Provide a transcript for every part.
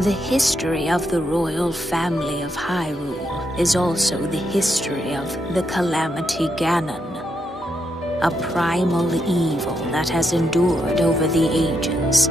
The history of the royal family of Hyrule is also the history of the Calamity Ganon, a primal evil that has endured over the ages.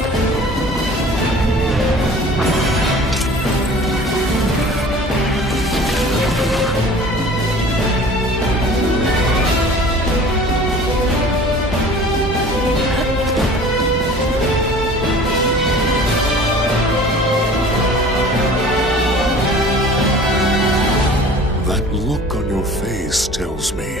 Tells me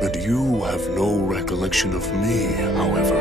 that you have no recollection of me, however.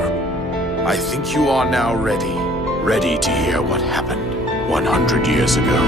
I think you are now ready. Ready to hear what happened 100 years ago.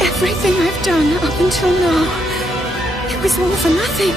Everything I've done up until now, it was all for nothing.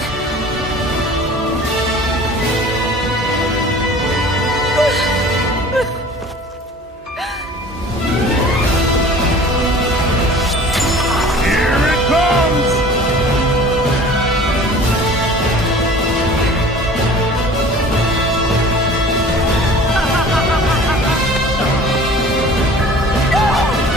Here it comes!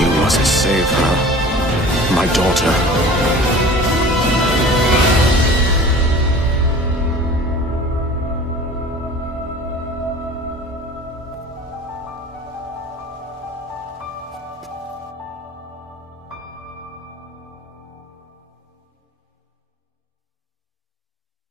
You must save her. My daughter.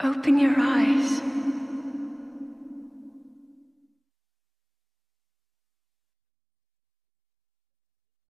Open your eyes.